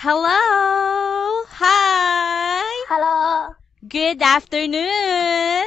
Hello. Hi. Hello. Good afternoon.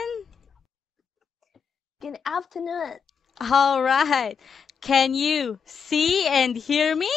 Good afternoon. All right. Can you see and hear me?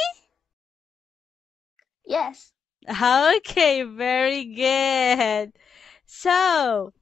Yes. Okay, very good. So,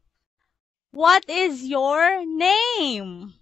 what is your name?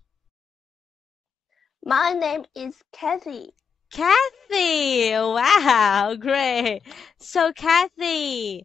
My name is Kathy. Kathy. Wow, great. So, Kathy,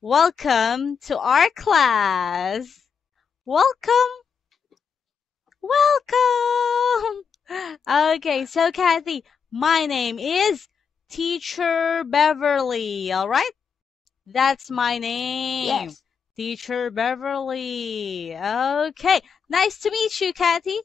welcome to our class. Welcome. Welcome. Okay, so Kathy, my name is Teacher Beverly, all right? That's my name. Yes. Teacher Beverly. Okay, nice to meet you, Kathy.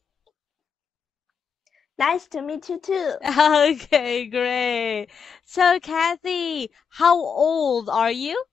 Nice to meet you too. Okay, great. So, Kathy, how old are you?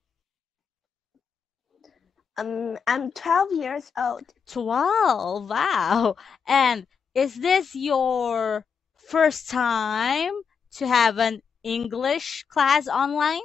Um, I'm 12 years old. 12. Wow. And is this your first time to have an English class online?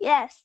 Yes.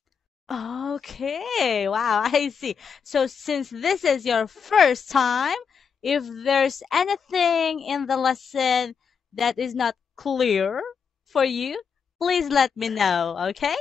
Okay. Wow, I see. So since this is your first time, if there's anything in the lesson that is not clear for you, please let me know, okay?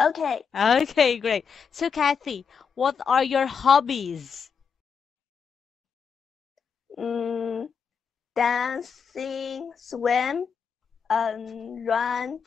Okay. Okay, great. So Kathy, what are your hobbies? Mm, dancing, swim, um, run,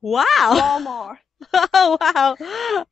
Wow. more. Oh, wow.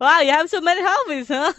Wow, you have so many hobbies, huh?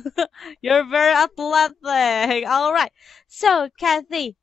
You're very athletic. All right. So, Kathy,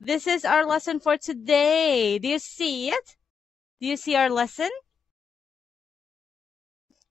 this is our lesson for today. Do you see it? Do you see our lesson?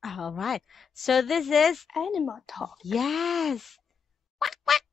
All right. So this is Animal talk. yes. Quack, quack,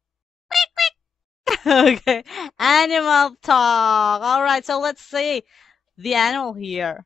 quack, quack. Okay. Animal talk. All right. So let's see the animal here.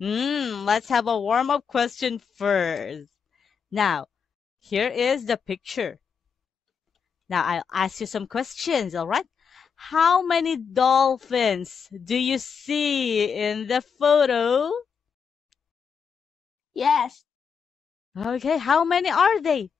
Hmm, let's have a warm-up question first. Now, here is the picture. Now, I'll ask you some questions, all right? How many dolphins do you see in the photo? Yes. Okay, how many are they?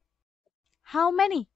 How many?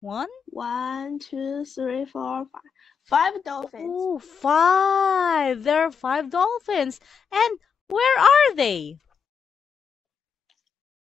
One? One, two, three, four, five. Five dolphins. Oh, five. There are five dolphins. And where are they?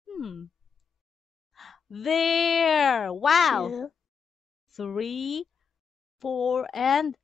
Hmm. There. Wow. Three, four, and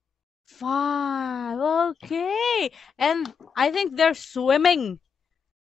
five. Okay. And I think they're swimming.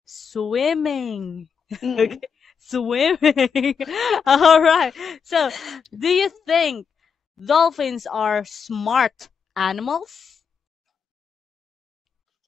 Swimming. Mm. Okay. Swimming. All right. So, do you think dolphins are smart animals?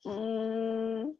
Mm,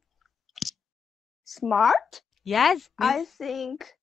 smart? Yes. I think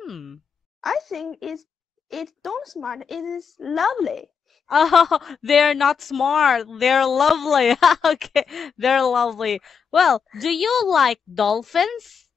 Hmm. I think it's it's don't smart. It is lovely. Oh, they're not smart. They're lovely. Okay, they're lovely. Well, do you like dolphins?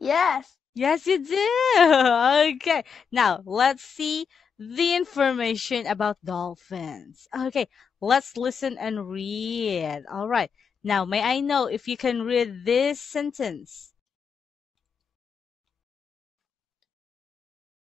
Yes. Yes, you do. Okay, now let's see the information about dolphins. Okay, let's listen and read. All right, now may I know if you can read this sentence?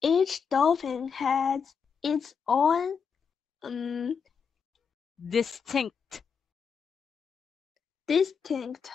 Each dolphin has its own um, Distinct. distinct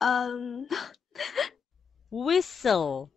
um Whistle.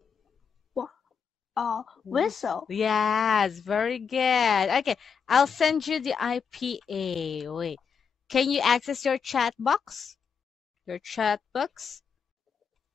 uh, whistle. Yes, very good. Okay, I'll send you the IPA. Wait, can you access your chat box? Your chat box?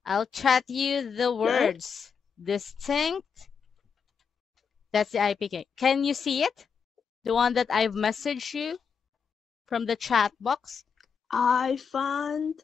I'll chat you the words. Distinct. That's the IPA. Can you see it? The one that I've messaged you from the chat box? I found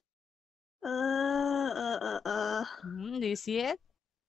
uh uh uh, uh Mhm, do you see it?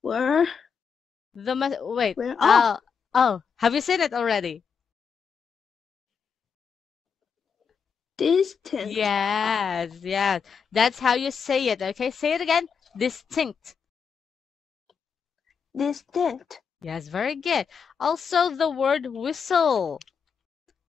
where The mes- wait. where oh Oh, oh, have you seen it already? Distinct. Yes, yes. That's how you say it. Okay, say it again. Distinct. Distinct. Yes, very good. Also, the word whistle.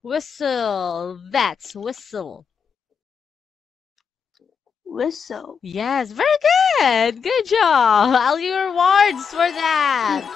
Whistle. That's whistle. Whistle. Yes, very good. Good job. I'll give rewards for that.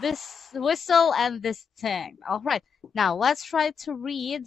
This whistle and this thing. All right. Now let's try to read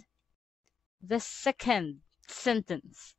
the second sentence.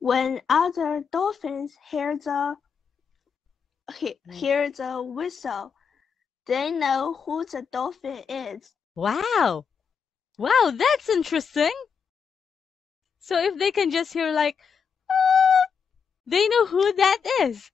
When other dolphins hear the he, Mm. hear the whistle, they know who the dolphin is. Wow. Wow, that's interesting. So if they can just hear like, "Ah," they know who that is,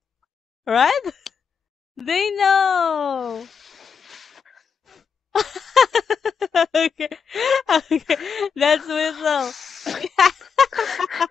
right? They know. okay. Okay. That's whistle.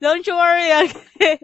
Don't you worry. Okay.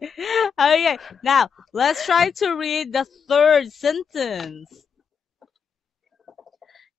Okay. Now, let's try to read the third sentence.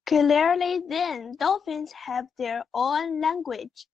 Clearly, then dolphins have their own language.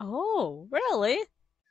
Oh, really?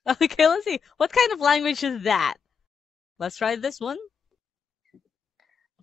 Okay, let's see. What kind of language is that? Let's try this one.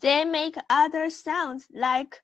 They make other sounds like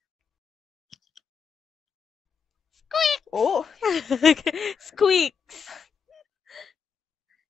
Squeak. oh, Squeaks.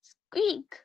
squeak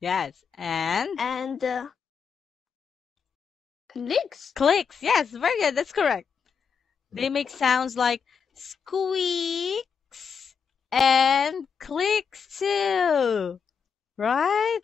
Yes. And and uh, clicks. clicks. Yes, very good. That's correct. They make sounds like squeaks and clicks too. Right?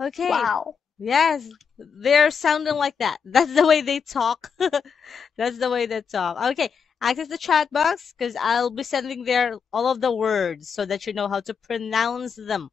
Okay. Wow. Yes, they're sounding like that. That's the way they talk. That's the way they talk. Okay, access the chat box because I'll be sending there all of the words so that you know how to pronounce them.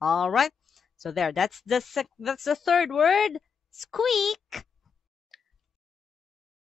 All right. So there, that's the sec- that's the third word. Squeak.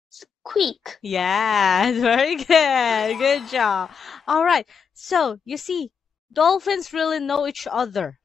Squeak. Yes, very good. Good job. All right. So you see, dolphins really know each other.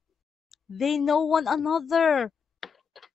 They know one another.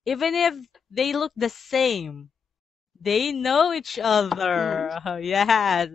Even if they look the same, they know each other. Yes.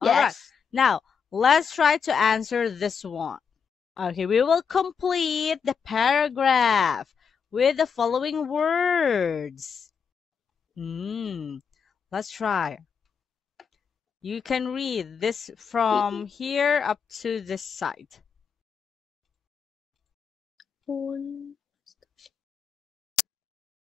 All right. Yes. Now, let's try to answer this one. Okay, we will complete the paragraph with the following words. Hmm. Let's try. You can read this from here up to this side.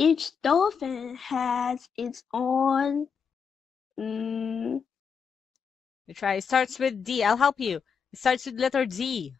Each dolphin has its own. Mm, You try. It starts with D. I'll help you. It starts with letter D.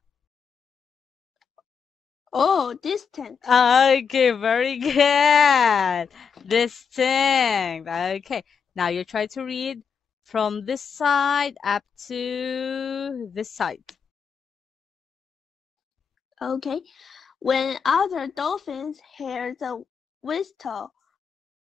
oh, distant. Okay, very good. Distinct. Okay. Now you try to read from this side up to this side. Okay. When other dolphins hear the whistle,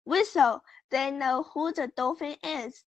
whistle, they know who the dolphin is.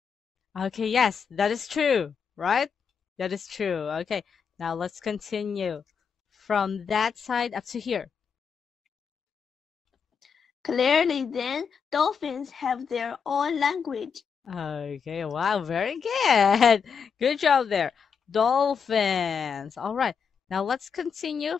Okay, yes, that is true, right? That is true. Okay, now let's continue from that side up to here. Clearly, then, dolphins have their own language. Okay, wow, very good. Good job there. Dolphins. All right, now let's continue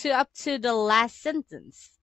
to up to the last sentence.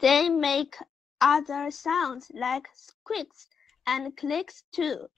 They make other sounds like squeaks and clicks too.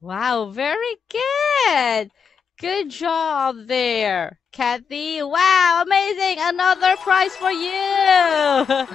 Wow, very good. Good job there, Kathy. Wow, amazing. Another prize for you.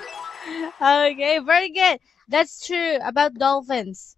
okay, very good. That's true about dolphins.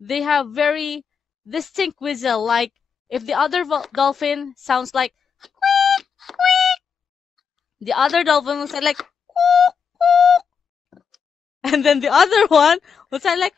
They have very distinct whistle. Like if the other dolphin sounds like squeak, squeak, the other dolphin will say like "Quack, quack." and then the other one will sound like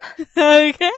okay?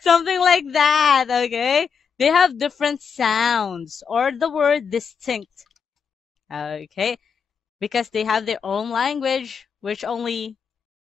Something like that okay? They have different sounds or the word distinct okay? Because they have their own language which only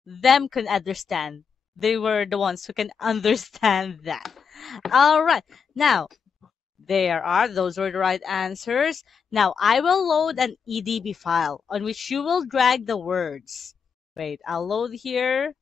them can understand. They were the ones who can understand that. All right. Now there are those were the right answers. Now i will load an edb file on which you will drag the words. Wait i'll load here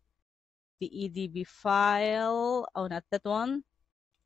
the edb file. Oh not that one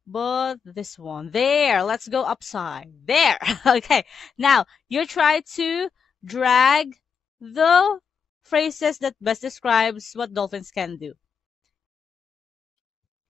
but this one. There let's go upside. There okay. Now you try to drag the phrases that best describes what dolphins can do.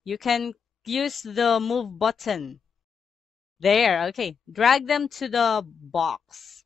You can use the move button. There, okay. Drag them to the box.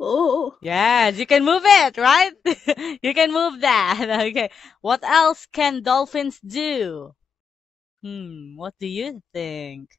Oh, Yes, you can move it, right? you can move that. Okay. What else can dolphins do? Hmm, what do you think?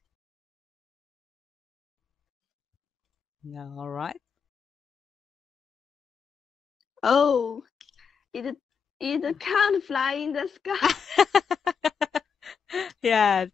All right. oh, it it can't fly in the sky. Yes.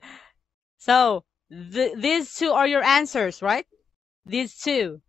So, th these two are your answers, right? These two.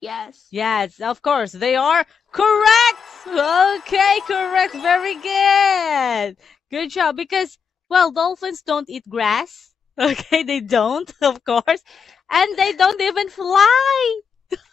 Yes. Yes, of course, they are correct. Okay, correct. Very good. Good job. Because, well, dolphins don't eat grass. Okay, they don't, of course. And they don't even fly.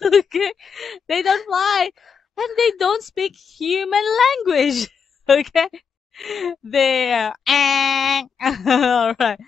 Okay, they don't fly. And they don't speak human language. Okay, there. All right.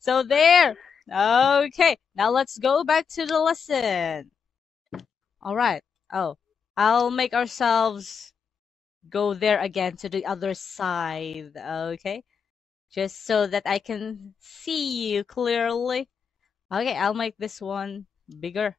So, there. Okay, now let's go back to the lesson. All right. Oh, I'll make ourselves go there again to the other side. Okay. Just so that I can see you clearly. Okay, I'll make this one bigger.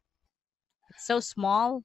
It's so small.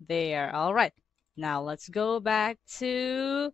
There. All right. Now let's go back to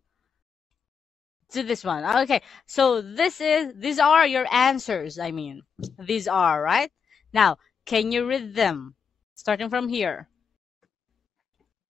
to this one. Okay. So this is these are your answers, I mean. These are, right? Now, can you read them? Starting from here.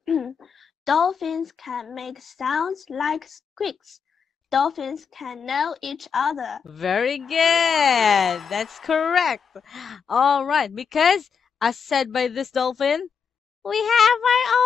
Dolphins can make sounds like squeaks. Dolphins can know each other. Very good. That's correct. All right. Because, as said by this dolphin, we have our.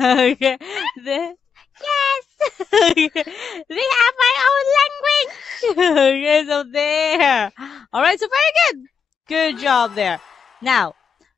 Okay. The- yes. they have my own language. okay. So there. All right. So very good. Good job there. Now,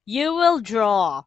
you will draw.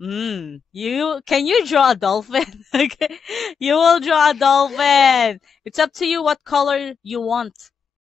Mm, you can you draw a dolphin? okay. You will draw a dolphin. It's up to you what color you want.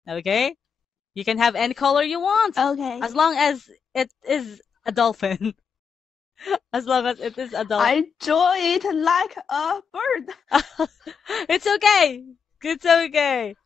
Okay? You can have any color you want Okay. as long as it is a dolphin. as long as it is a dolphin. I draw it like a bird. it's okay. It's okay.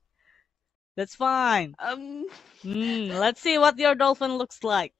That's fine. Um, Mm, let's see what your dolphin looks like.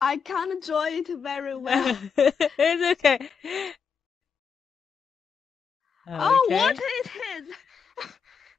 I can't draw it very well. it's okay. Oh, Okay. what it is?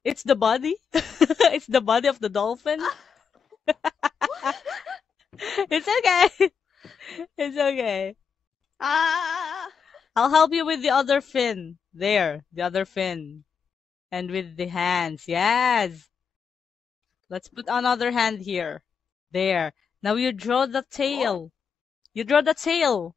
It's the body. it's the body of the dolphin. it's okay. It's okay. Ah, I'll help you with the other fin. There, the other fin. And with the hands. Yes. Let's put another hand here. There. Now you draw the tail. You draw the tail.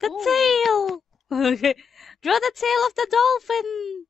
The tail. Okay. Draw the tail of the dolphin.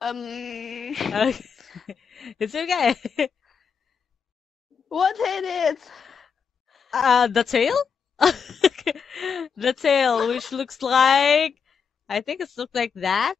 um, Okay. It's okay. What it is? Uh, the tail? The tail, which looks like, I think it's looked like that.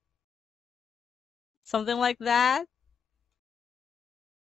Something like that.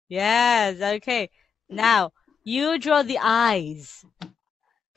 Yes, okay. Now, you draw the eyes.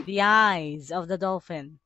The eyes of the dolphin.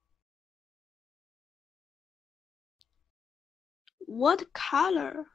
What color?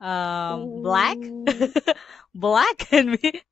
Um, black? Black and be,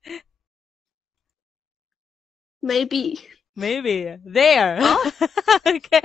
Maybe. maybe. There. Oh. Okay.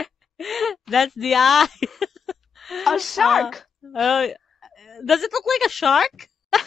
That's the eye. A shark. Oh, does it look like a shark? it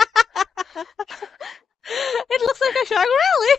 looks like a shark, really.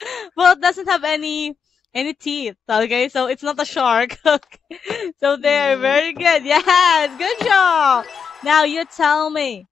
well, it doesn't have any any teeth. Okay, so it's not a shark. Okay. So there, Mm. very good. Yes, good job. Now you tell me.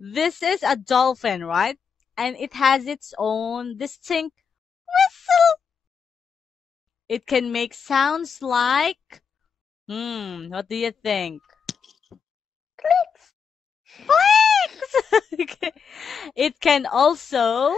This is a dolphin, right? And it has its own distinct whistle. It can make sounds like Hmm, what do you think? Clicks. Clicks! Okay. It can also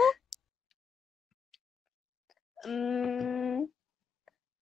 Um,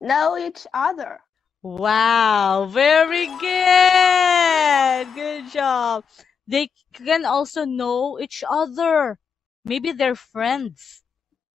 know each other. Wow, very good. Good job. they can also know each other. Maybe they're friends.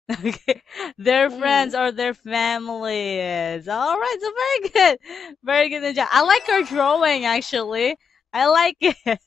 Okay, their friends mm. or their families. All right, so very good, very good. Ninja. I like your drawing actually. I like it.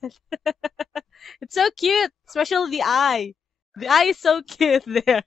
it's so cute, especially the eye. The eye is so cute there.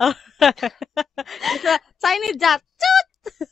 it's a tiny dot.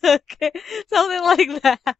okay, something like that.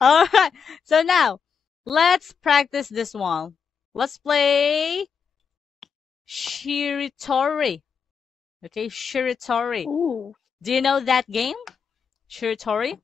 All right. So now let's practice this one. Let's play Shiritori. Okay, Shiritori. Ooh. Do you know that game? Shiritori?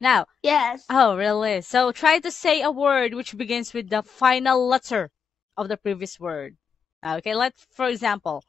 Now, Yes. oh, really? So try to say a word which begins with the final letter of the previous word. Okay, let's, for example,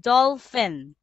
dolphin.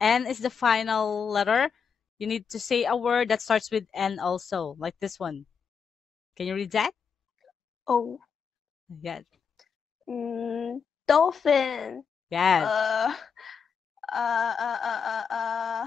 N is the final letter. You need to say a word that starts with N also, like this one. Can you read that? Oh. Yes. Mm, dolphin. Yes. Uh. Uh. Uh. Uh. Uh. uh,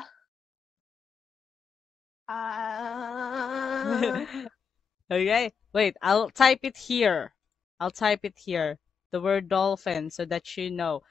uh, okay. Wait, I'll type it here. I'll type it here. The word dolphin so that you know.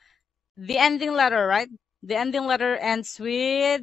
The ending letter, right? The ending letter ends with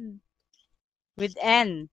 with N.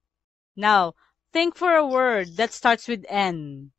Now, think for a word that starts with N.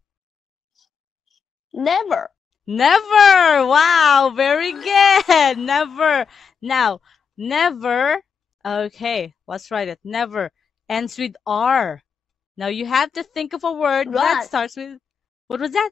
never. Never. Wow, very good. Never. Now, never. Okay, let's write it. Never ends with R. Now you have to think of a word that starts with what was that?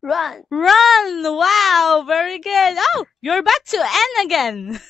Run. Run. Wow, very good. Oh, you're back to N again.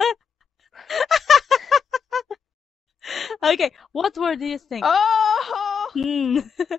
okay, what word do you think? Oh. Hmm.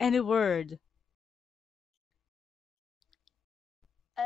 Any word.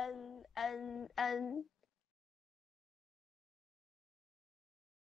And and and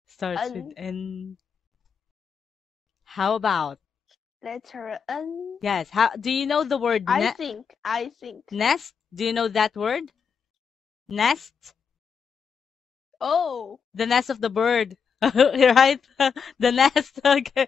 Starts with N. N. How about? letter N. Yes. How do you know the word I think. I think. nest? Do you know that word? Nest? Oh. The nest of the bird. right? the nest. Okay.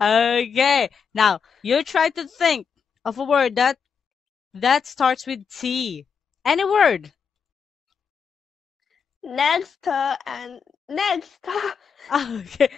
Okay. Now, you try to think of a word that that starts with T. Any word. Next and next. Okay.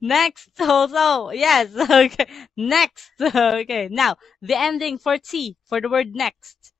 Next also. Yes. Okay. Next. Okay. Now, the ending for T for the word next.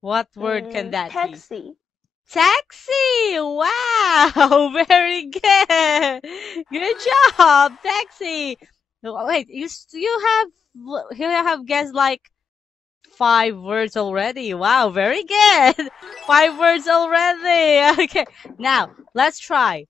What word can Mm, that be? taxi. Taxi! Wow! Very good! Good job! Taxi! Oh, Wait, you you have you have guessed like five words already. Wow, very good! Five words already. Okay, now let's try.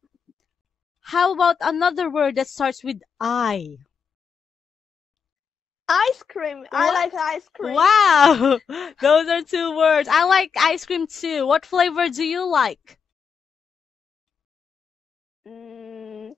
How about another word that starts with I? Ice cream. I like ice cream. Wow! Those are two words. I like ice cream too. What flavor do you like? Mm,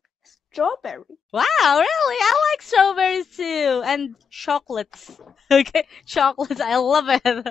strawberry. Wow, really? I like strawberries too. And chocolates. Okay, chocolates. I love it.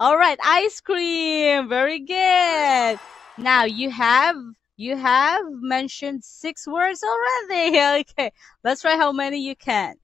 All right, ice cream. Very good. Now you have you have mentioned six words already. Okay, let's try how many you can.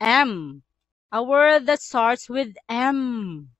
M. A word that starts with M.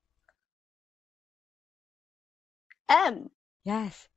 M. Yes.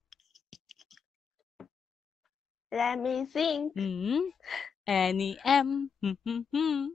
Let me think. Mm. Any M. Mm-hmm.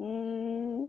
Mm,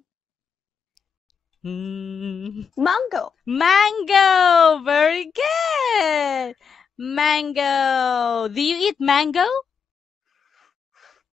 Mm. mango. Mango! Very good! Mango. Do you eat mango?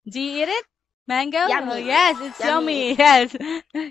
Do you eat it? Mango? Oh, Yummy. yes, it's yummy. Yummy. Yes.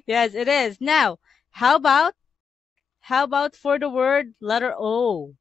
Yes, it is. Now, how about how about for the word letter O?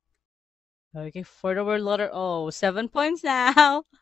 Okay, for the word letter O. Seven points now.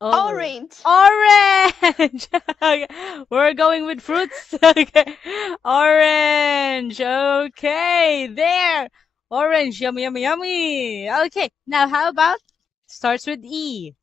O. Oh, orange. Orange. Okay, We're going with fruits. Okay. Orange. Okay. There. Orange. Yummy, yummy, yummy. Okay. Now, how about starts with E?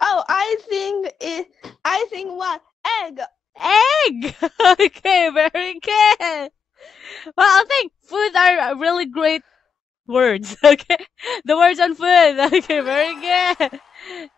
Oh, I think it. I think what egg. Egg. Okay. Very good. Well, I think food are really great words. Okay, the words on food. Okay, very good.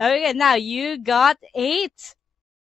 Okay, now you got eight.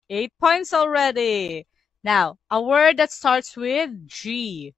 Eight points already. Now, a word that starts with G.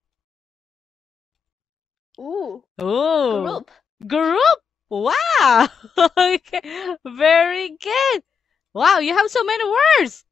Ooh. Oh, Group. group. Wow. Okay, very good. Wow, you have so many words.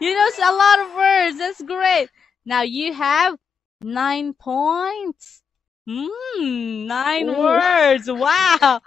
you know a lot of words. That's great. Now you have nine points. Hmm, nine Ooh. words. Wow.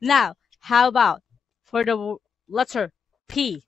Now, how about for the letter P?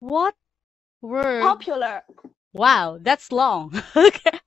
What word? Popular. Wow, that's long. Okay.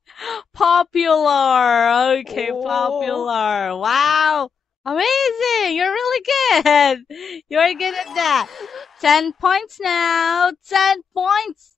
Popular. Okay, Oh. popular. Wow. Amazing. You're really good. You're good at that. 10 points now. 10 points.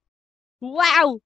Wow.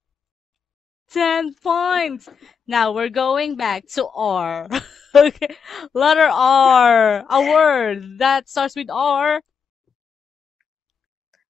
10 points. Now we're going back to R. Okay. Letter R. A word that starts with R.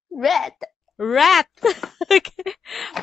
Red. Rat. Okay.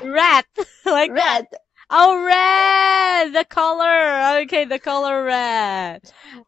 Rat. Like Red. Oh, red! The color. Okay, the color red.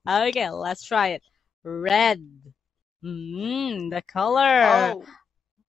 Okay, let's try it. Red. Mm, the color. O.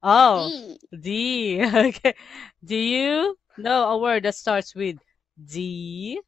Oh, D. D. Okay. Do you know a word that starts with D?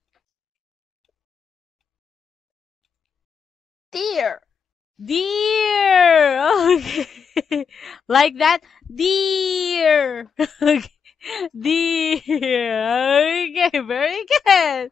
Deer. Deer. Okay. Like that. Deer. Okay. Deer. Okay, very good.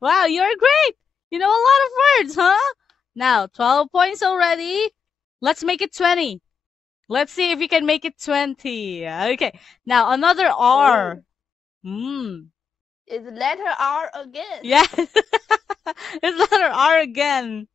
Wow, you're great. You know a lot of words, huh? Now, 12 points already. Let's make it 20. Let's see if you can make it 20. Okay. Now, another R. Oh. Hmm. Is letter R again. Yes. It's letter R again.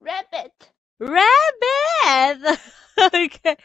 Rabbit. Rabbit. Okay.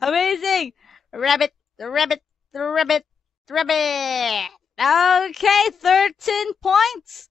Amazing. Rabbit, rabbit, rabbit, rabbit. Okay, 13 points.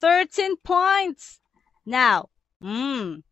13 points. Now, mm,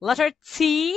letter T.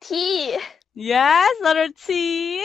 T. Yes, letter T.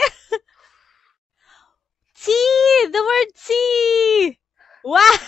T, the word T. Wow.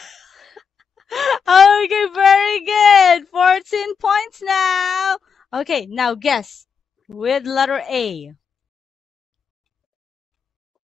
Okay, very good. 14 points now. Okay, now guess with letter A.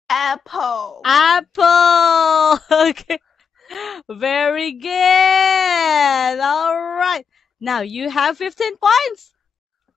Apple. Apple. Okay. Very good. All right. Now you have 15 points.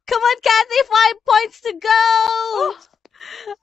Come on, Kathy, five points to go.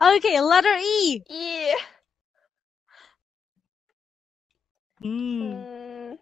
Oh, Okay, letter E. E. Hmm. Mm.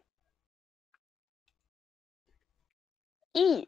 E.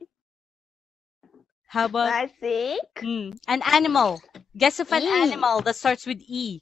How about I think hmm, an animal? Guess of an E. animal that starts with E.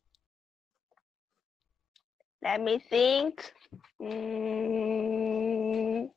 Let me think. Mm.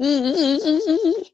E,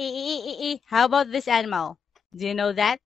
e, e, e, e. E, e, e, e. How about this animal? Do you know that?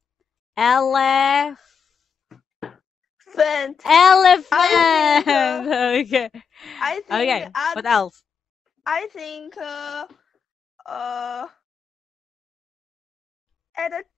Elef. Elephant. Elephant. uh, Okay. I think. Okay. I, What else? I think. Uh, uh. Edu-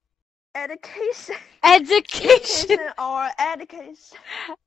education. Education. education or education.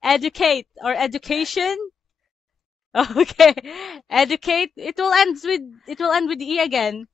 Educate or education. Okay. Educate. It will end with it will end with E again.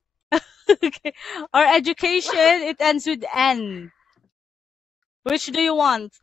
Okay. Or education, it ends with N. Which do you want?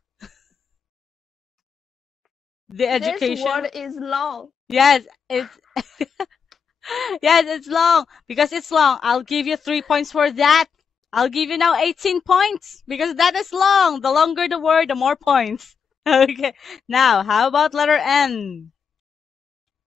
The education. This word is long. Yes, it's yes, it's long because it's long. I'll give you three points for that. I'll give you now 18 points because that is long. The longer the word, the more points. Okay. Now, how about letter N?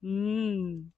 Mm.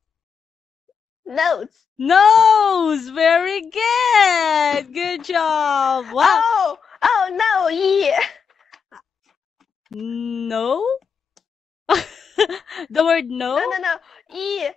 Notes. Nose. Very good. Good job. Wow. Oh, oh no, E. No. the word no. No, no, no. E.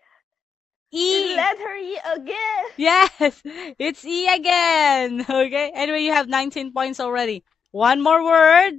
E. Letter E again. Yes, it's E again. Okay. Anyway, you have 19 points already. One more word.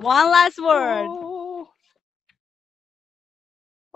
One last word. Oh.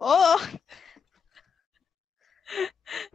Oh,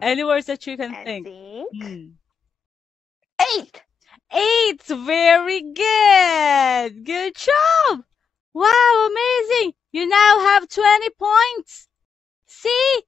Any words that you can think. Hmm. eight. Eight. Very good. Good job. Wow, amazing! You now have 20 points. See?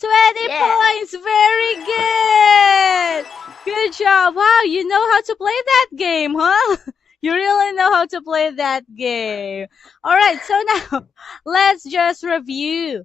20 Yeah. points. Very good. Good job. Wow, you know how to play that game, huh? You really know how to play that game. All right, so now let's just review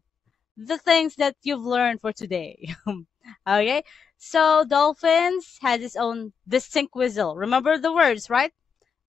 the things that you've learned for today. okay? So dolphins has its own distinct whistle. Remember the words, right?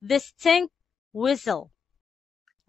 Distinct whistle.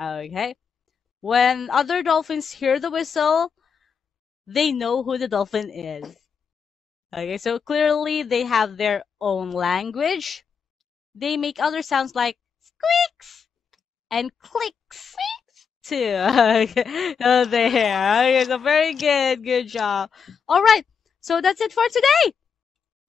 Okay? When other dolphins hear the whistle, they know who the dolphin is. Okay, so clearly they have their own language. They make other sounds like squeaks and clicks too. Okay. Oh, there. Okay, very good. Good job. All right. So that's it for today.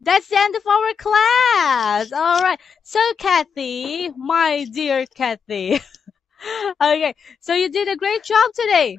That's the end of our class. All right. So, Kathy, my dear Kathy. okay. So you did a great job today.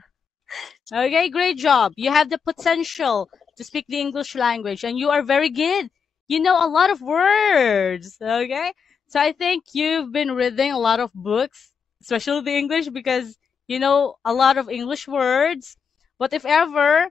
Okay, great job. You have the potential to speak the English language and you are very good. You know a lot of words. Okay. So I think you've been reading a lot of books, especially the English, because you know a lot of English words. But if ever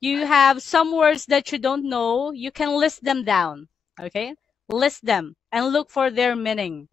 you have some words that you don't know, you can list them down. Okay? List them and look for their meaning.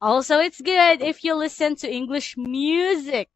Also, it's good if you listen to English music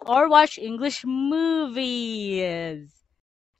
or watch English movies.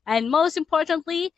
And most importantly,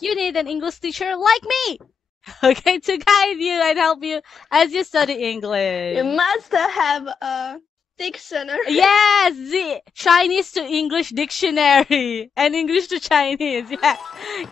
you need an English teacher like me. Okay, to guide you and help you as you study English. You must have a dictionary. Yes, the Chinese to English dictionary and English to Chinese. Yeah,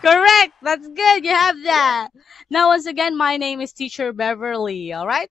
correct. That's good. You have that. Now, once again, my name is Teacher Beverly. All right,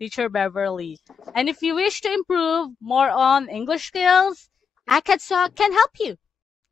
Teacher Beverly. And if you wish to improve more on English skills, Acadsoc can help you,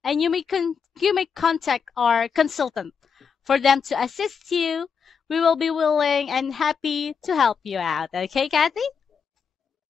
and you may con- you may contact our consultant for them to assist you. We will be willing and happy to help you out. Okay, Kathy?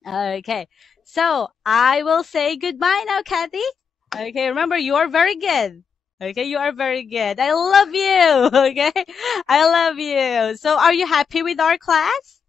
Okay. So I will say goodbye now, Kathy. Okay, remember you are very good. Okay, you are very good. I love you. Okay, I love you. So are you happy with our class?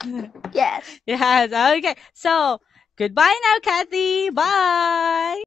Yes. Yes. Okay. So goodbye now, Kathy. Bye.